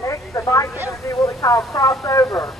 Next, the bike to do what we call crossover.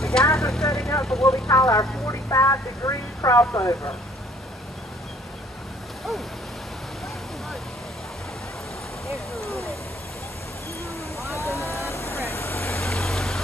The guys are setting up for what we call our 45 degree crossover.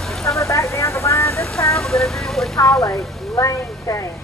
We're coming back down the line. This time we're going to do what we call a lane change.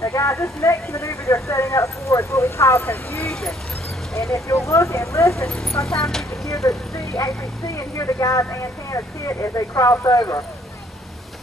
Now guys, this next maneuver they're setting up for is what we call confusion. And if you'll look and listen, sometimes you can hear the see, actually see and hear the guy's antennas hit as they cross over.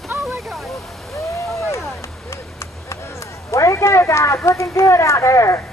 Oh my god. Oh my god. Way to go, guys. Looking good out there.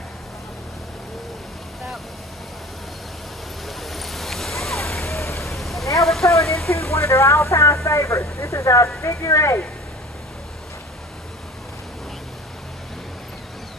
And now we're coming into one of their all-time favorites. This is our figure eight.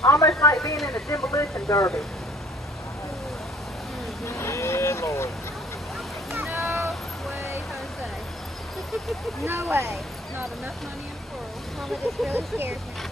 Almost like being in a demolition derby. Lord. No way, Jose. no way. Not enough money in world. Mama just really scares me.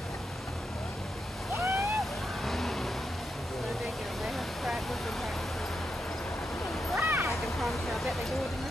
I can promise you, I bet they do it in the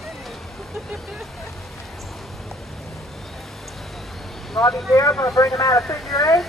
Robbie Darrell going to bring them out of figure eight.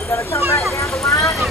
We're going to come back down the line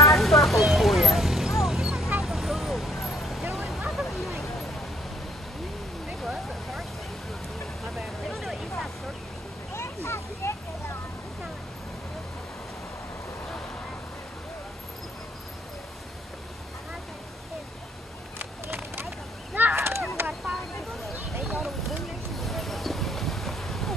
do you.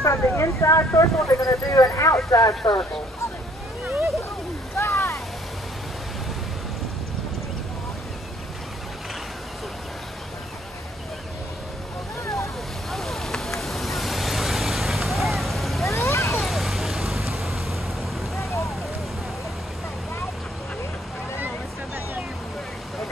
From the inside circle, they're going to do an outside circle.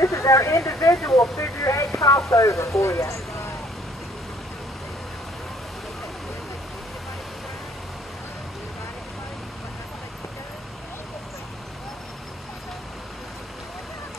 This is our individual figure eight crossover for you.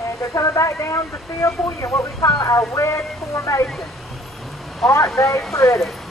And they're coming back down the field for you in what we call our wedge formation. Aren't they pretty?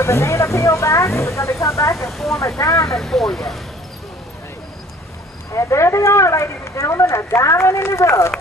To banana peel back and we're going to come back and form a diamond for you. And there they are, ladies and gentlemen, a diamond in the rough.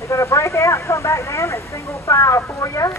They're going to break out and come back down in single file for you.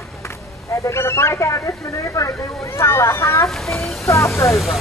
And they're going to break out this maneuver and do what we call a high-speed crossover.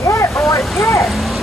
Get it, boys, get it.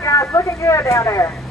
Guys, looking good down there.